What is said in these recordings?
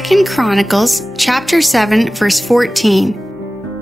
Second Chronicles chapter 7 verse 14.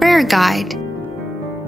Prayer guide.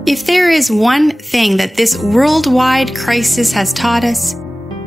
If there is one thing that this worldwide crisis has taught us,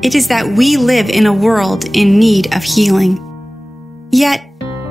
it is that we live in a world in need of healing. Yet,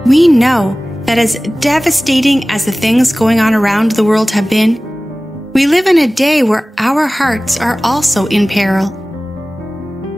we know that as devastating as the things going on around the world have been, we live in a day where our hearts are also in peril.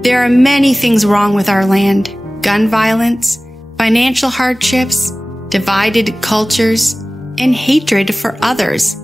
There are many things wrong with our land gun violence, financial hardships, divided cultures, and hatred for others.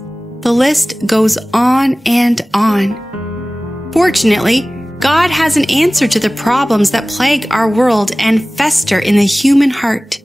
The list goes on and on. Fortunately, God has an answer to the problems that plague our world and fester in the human heart.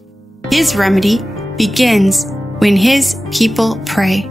His remedy begins when His people pray.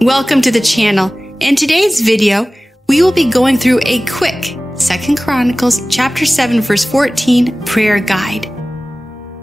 Welcome to the channel. In today's video, we will be going through a quick Second Chronicles chapter 7 verse 14 prayer guide.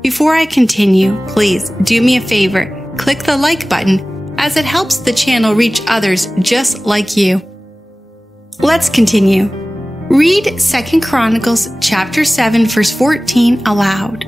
Before I continue, please do me a favor, click the like button as it helps the channel reach others just like you. Let's continue. Read Second Chronicles chapter 7 verse 14 aloud.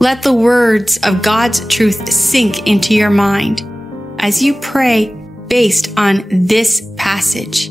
Let the words of God's truth sink into your mind as you pray based on this passage.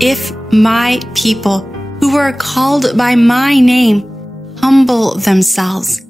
If my people who are called by my name humble themselves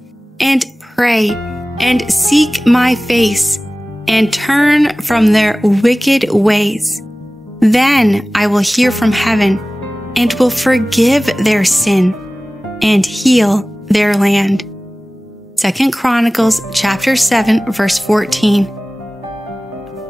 and pray and seek my face and turn from their wicked ways, then I will hear from heaven and will forgive their sin and heal their land. Second Chronicles chapter 7 verse 14.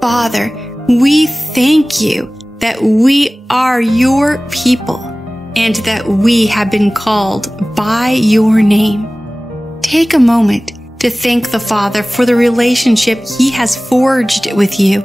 Father, we thank you that we are your people and that we have been called by your name. Take a moment to thank the Father for the relationship he has forged with you.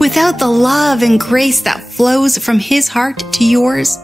Without the love and grace that flows from his heart to yours,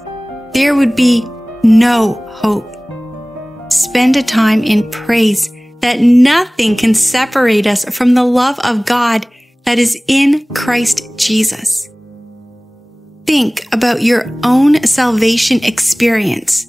there would be no hope. Spend a time in praise that nothing can separate us from the love of God that is in Christ Jesus. Think about your own salvation experience.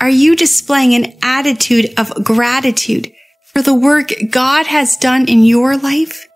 Are you displaying an attitude of gratitude for the work God has done in your life?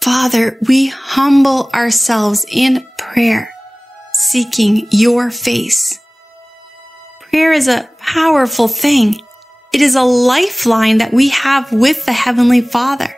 Father, we humble ourselves in prayer, seeking your face. Prayer is a powerful thing. It is a lifeline that we have with the Heavenly Father.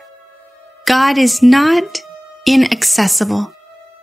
God is not inaccessible.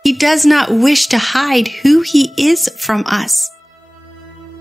He does not wish to hide who He is from us.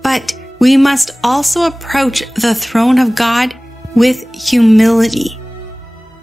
But we must also approach the throne of God with humility.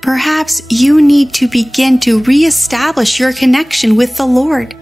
Perhaps you need to begin to reestablish your connection with the Lord.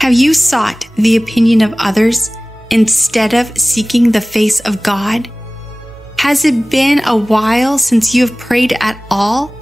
Have you sought the opinion of others instead of seeking the face of God? Has it been a while since you have prayed at all?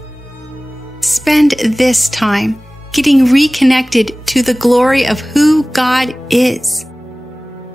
Spend this time getting reconnected to the glory of who God is.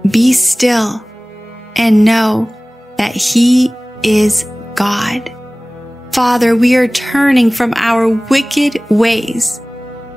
Be still and know that He is God. Father, we are turning from our wicked ways.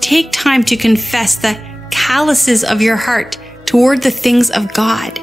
Take time to confess the calluses of your heart toward the things of God.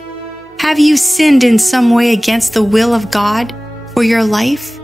Have you sinned in some way against the will of God for your life?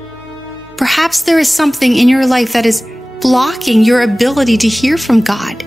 Perhaps there is something in your life that is blocking your ability to hear from God.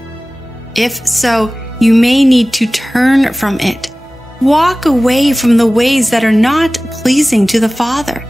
If so, you may need to turn from it. Walk away from the ways that are not pleasing to the Father.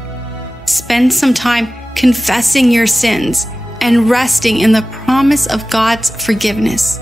Spend some time confessing your sins and resting in the promise of God's forgiveness.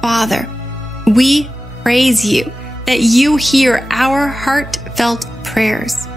Father, we praise you that you hear our heartfelt prayers.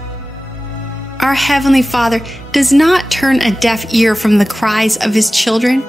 Our Heavenly Father does not turn a deaf ear from the cries of His children.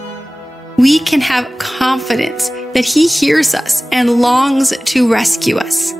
We can have confidence that He hears us and longs to rescue us.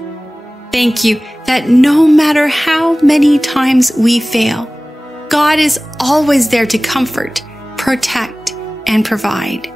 Thank you that no matter how many times we fail, God is always there to comfort, protect, and provide.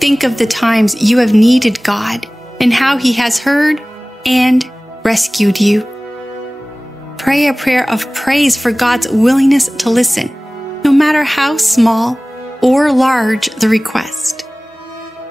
Think of the times you have needed God and how He has heard and rescued you. Pray a prayer of praise for God's willingness to listen, no matter how small or large the request.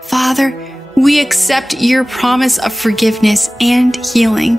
Father, we accept your promise of forgiveness and healing.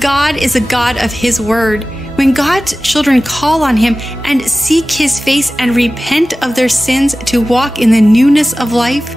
God is a God of His Word. When God's children call on Him and seek His face and repent of their sins to walk in the newness of life,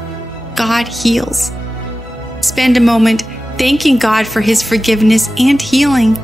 God heals. Spend a moment thanking God for His forgiveness and healing.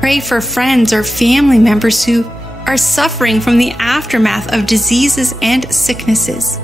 Pray for friends or family members who are suffering from the aftermath of diseases and sicknesses.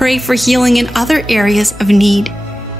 Pray for healing in other areas of need.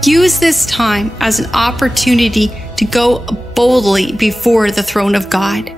Use this time as an opportunity to go boldly before the throne of God.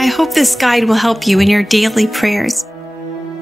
I hope this guide will help you in your daily prayers.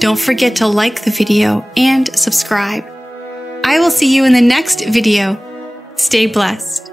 Don't forget to like the video and subscribe. I will see you in the next video. Stay blessed.